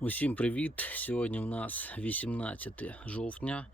Усім привіт! Сьогодні в нас 18 жовтня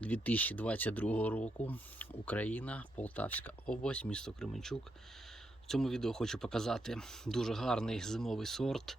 2022 року. Україна, Полтавська область, місто Кременчук. В цьому відео хочу показати дуже гарний зимовий сорт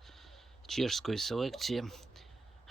чешської селекції.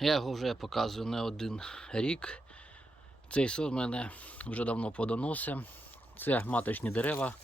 Я його вже показую не один рік. Цей сорт в мене вже давно подоносив. Це маточні дерева,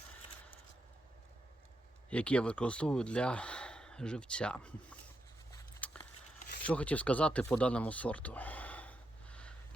які я використовую для живця. Що хотів сказати по даному сорту?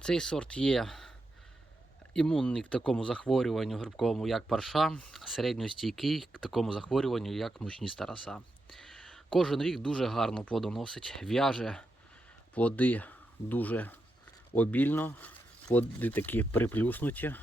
Цей сорт є імунний к такому захворюванню грибковому, як парша, середньостійкий к такому захворюванню, як мучніста роса. Кожен рік дуже гарно плодоносить, в'яже плоди дуже обільно, плоди такі приплюснуті,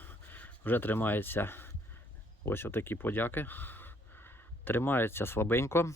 вже тримаються ось отакі подяки. Тримаються слабенько.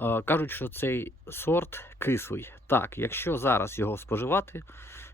Е, Кажуть, що цей сорт кислий. Так, якщо зараз його споживати,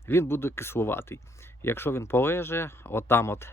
він буде кислуватий. Якщо він полеже, отам от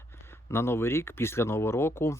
на Новий рік, після Нового року,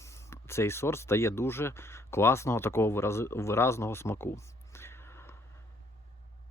цей сорт стає дуже класного, такого вираз- виразного смаку.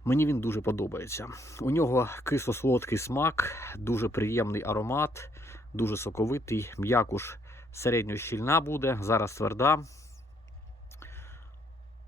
Мені він дуже подобається. У нього кисло-солодкий смак, дуже приємний аромат, дуже соковитий, м'якуш середньощільна буде, зараз тверда.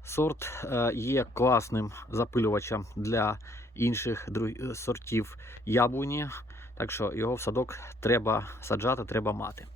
Сорт е, є класним запилювачем для інших е, сортів яблуні, так що його в садок треба саджати, треба мати.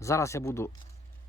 Зараз я буду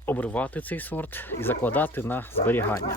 обривати цей сорт і закладати на зберігання.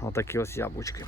Отакі ось яблучки.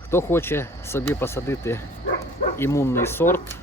Хто хоче собі посадити імунний сорт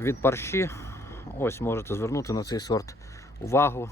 від парші, ось можете звернути на цей сорт увагу.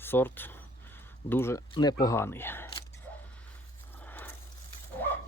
Сорт дуже непоганий.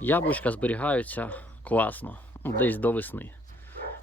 Яблучка зберігаються класно, ну, десь до весни.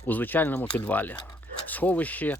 У звичайному підвалі. В сховищі,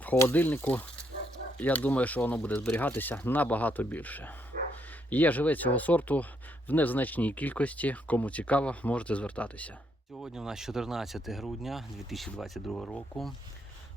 в холодильнику, я думаю, що воно буде зберігатися набагато більше. Є живе цього сорту в незначній кількості. Кому цікаво, можете звертатися. Сьогодні у нас 14 грудня 2022 року.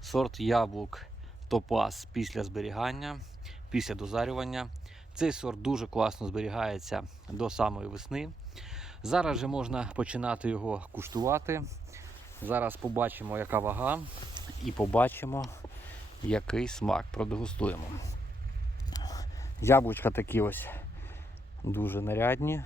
Сорт яблук Топаз після зберігання, після дозарювання. Цей сорт дуже класно зберігається до самої весни. Зараз же можна починати його куштувати. Зараз побачимо, яка вага, і побачимо, який смак. Продегустуємо. Яблучка такі ось дуже нарядні,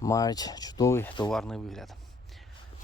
мають чудовий товарний вигляд.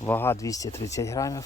Вага 230 грамів.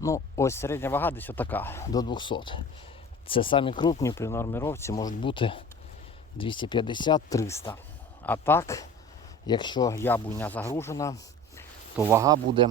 Ну, ось середня вага десь отака, до 200. Це самі крупні при норміровці можуть бути 250-300. А так, якщо яблуня загружена, то вага буде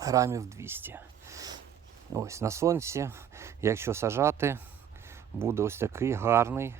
грамів 200. Ось на сонці, якщо сажати, буде ось такий гарний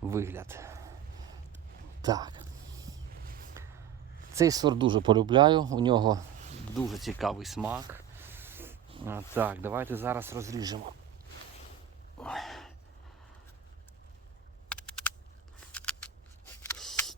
вигляд. Так. Цей сорт дуже полюбляю, у нього дуже цікавий смак. Так, давайте зараз розріжемо.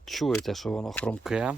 Чуєте, що воно хромке.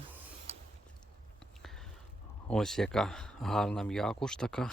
Ось яка гарна м'якуш така.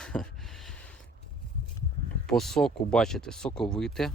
По соку, бачите, соковите.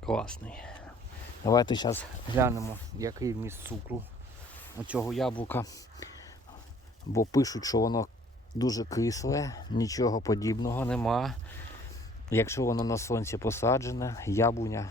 Класний. Давайте зараз глянемо, який вміст цукру цього яблука. Бо пишуть, що воно дуже кисле, нічого подібного нема. Якщо воно на сонці посаджене, яблуня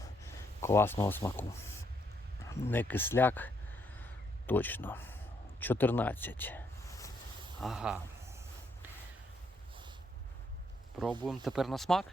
класного смаку. Не кисляк точно. 14. Ага. Пробуємо тепер на смак.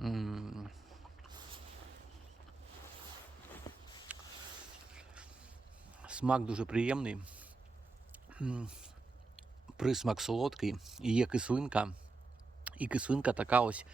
М. Смак дуже приємний. Присмак солодкий, і є кислинка. І кислинка така ось,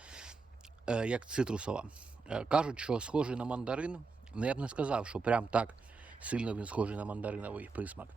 е, як цитрусова. Е, Кажуть, що схожий на мандарин. Ну я б не сказав, що прям так сильно він схожий на мандариновий присмак.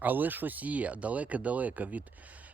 Але щось є далеке-далеко від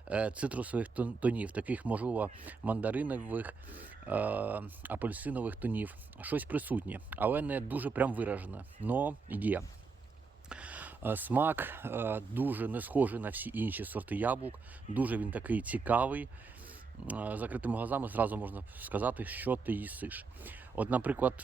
е, цитрусових тонів, таких, можливо, мандаринових, апельсинових тонів. Щось присутнє, але не дуже прям виражене. Но є. Е, Смак е, дуже не схожий на всі інші сорти яблук. Дуже він такий цікавий. Е, Закритими глазами зразу можна сказати, що ти їсиш. От, наприклад,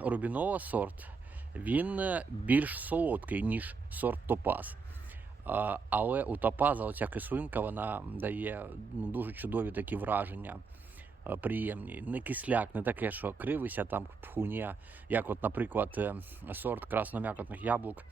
Рубінова сорт, він більш солодкий, ніж сорт Топаз. Але у Топаза оця кислинка вона дає ну, дуже чудові такі враження, приємні. Не кисляк, не таке, що кривися там пхуня, як, от, наприклад, сорт красном'якотних яблук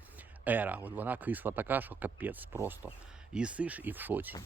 Ера. От вона кисла така, що капець просто. Їсиш і в шоці.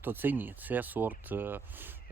То це ні, це сорт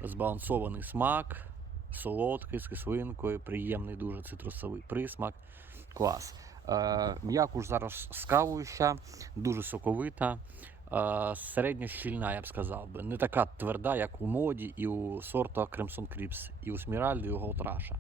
збалансований смак, солодкий, з кислинкою, приємний дуже цитрусовий присмак. Клас. Е, м'якуш зараз з кавою дуже соковита, е, середньощільна, я б сказав би. Не така тверда, як у моді і у сорту Crimson Crips, і у Сміральди, і у Russia.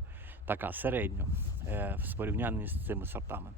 Така середньо е, в порівнянні з цими сортами.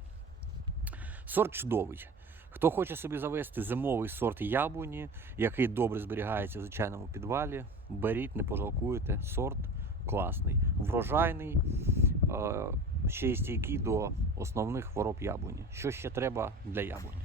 Сорт чудовий. Хто хоче собі завести зимовий сорт яблуні, який добре зберігається в звичайному підвалі, беріть, не пожалкуєте. Сорт класний, врожайний, е, ще й стійкий до основних хвороб яблуні. Що ще треба для яблуні?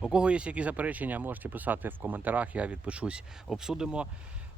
У кого є якісь заперечення, можете писати в коментарях, я відпишусь, обсудимо.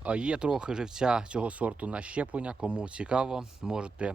Е, Є трохи живця цього сорту на щеплення. Кому цікаво, можете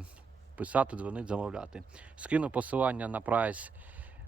писати, дзвонити, замовляти. Скину посилання на прайс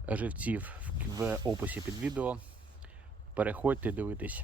живців в описі під відео. Переходьте, дивитесь,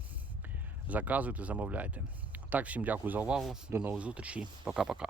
заказуйте, замовляйте. Так, всім дякую за увагу. До нових зустрічей. Пока-пока.